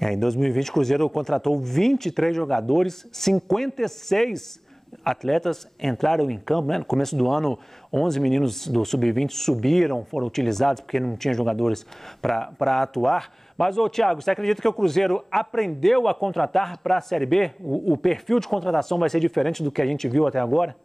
É, em 2020, o Cruzeiro contratou 23 jogadores, 56 atletas entraram em campo. Né? No começo do ano, 11 meninos do Sub-20 subiram, foram utilizados porque não tinha jogadores para atuar. Mas, ô Thiago, você acredita que o Cruzeiro aprendeu a contratar para a Série B? O, o perfil de contratação vai ser diferente do que a gente viu até agora?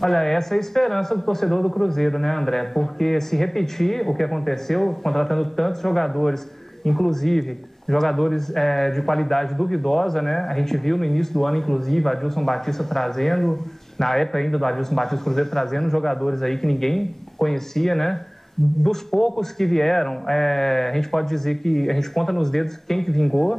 Olha, essa é a esperança do torcedor do Cruzeiro, né, André? Porque se repetir o que aconteceu, contratando tantos jogadores inclusive jogadores é, de qualidade duvidosa, né? A gente viu no início do ano, inclusive, Adilson Batista trazendo, na época ainda do Adilson Batista Cruzeiro, trazendo jogadores aí que ninguém conhecia, né? Dos poucos que vieram, é, a gente pode dizer que a gente conta nos dedos quem que vingou.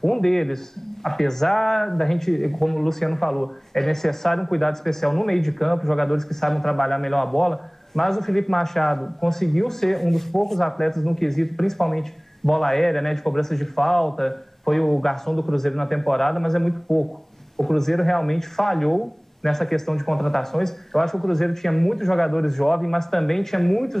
Um deles, apesar da gente, como o Luciano falou, é necessário um cuidado especial no meio de campo, jogadores que sabem trabalhar melhor a bola, mas o Felipe Machado conseguiu ser um dos poucos atletas no quesito, principalmente bola aérea, né, de cobranças de falta, foi o garçom do Cruzeiro na temporada, mas é muito pouco. O Cruzeiro realmente falhou nessa questão de contratações. Eu acho que o Cruzeiro tinha muitos jogadores jovens, mas também tinha muitos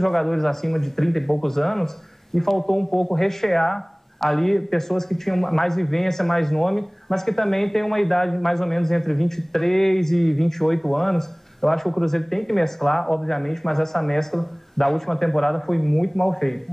jogadores acima de 30 e poucos anos e faltou um pouco rechear ali pessoas que tinham mais vivência, mais nome, mas que também têm uma idade mais ou menos entre 23 e 28 anos. Eu acho que o Cruzeiro tem que mesclar, obviamente, mas essa mescla da última temporada foi muito mal feita.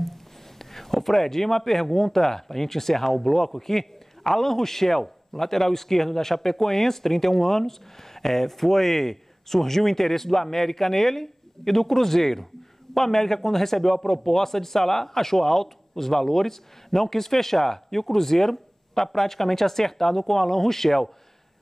Ô Fred, e uma pergunta para a gente encerrar o bloco aqui. Alan Ruchel, lateral esquerdo da Chapecoense, 31 anos, é, foi surgiu o interesse do América nele e do Cruzeiro. O América, quando recebeu a proposta de salário, achou alto os valores, não quis fechar. E o Cruzeiro está praticamente acertado com o Alan Ruchel.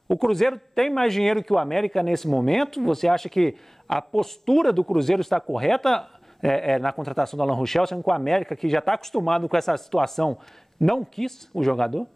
O Cruzeiro tem mais dinheiro que o América nesse momento? Você acha que a postura do Cruzeiro está correta é, é, na contratação do Alan Ruschel, sendo que o América, que já está acostumado com essa situação, não quis o jogador?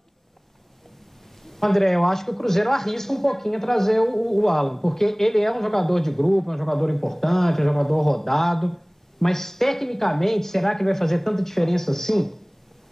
André, eu acho que o Cruzeiro arrisca um pouquinho trazer o, o Alan, porque ele é um jogador de grupo, é um jogador importante, é um jogador rodado, mas tecnicamente, será que vai fazer tanta diferença assim?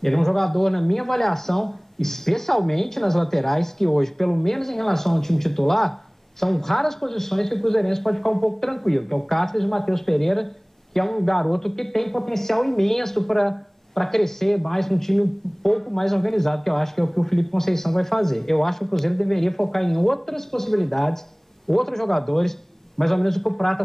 Ele é um jogador, na minha avaliação, especialmente nas laterais, que hoje, pelo menos em relação ao time titular, são raras posições que o Cruzeirense pode ficar um pouco tranquilo, que é o Cáceres e o Matheus Pereira, que é um garoto que tem potencial imenso para crescer mais num time um pouco mais organizado, que eu acho que é o que o Felipe Conceição vai fazer. Eu acho que o Cruzeiro deveria focar em outras possibilidades, outros jogadores, mais ou menos o que o Prata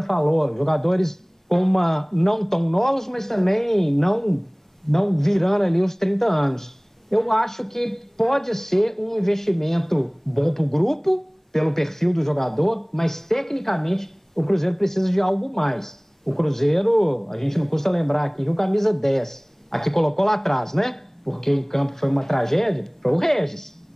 falou, jogadores uma, não tão novos, mas também não, não virando ali os 30 anos. Eu acho que pode ser um investimento bom para o grupo, pelo perfil do jogador, mas tecnicamente o Cruzeiro precisa de algo mais. O Cruzeiro, a gente não custa lembrar aqui que o camisa 10, aqui colocou lá atrás, né? Porque em campo foi uma tragédia, foi o Regis.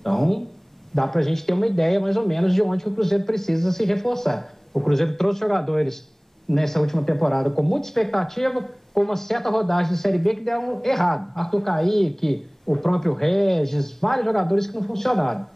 Então, dá para a gente ter uma ideia mais ou menos de onde o Cruzeiro precisa se reforçar. O Cruzeiro trouxe jogadores nessa última temporada com muita expectativa, com uma certa rodagem de Série B que deram errado. Arthur Caíque, o próprio Regis, vários jogadores que não funcionaram.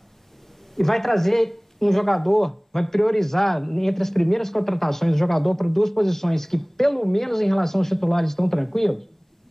E vai trazer um jogador vai priorizar entre as primeiras contratações o jogador para duas posições que, pelo menos em relação aos titulares, estão tranquilos?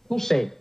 Não sei.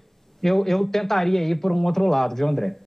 Eu, eu tentaria ir por um outro lado, viu, André?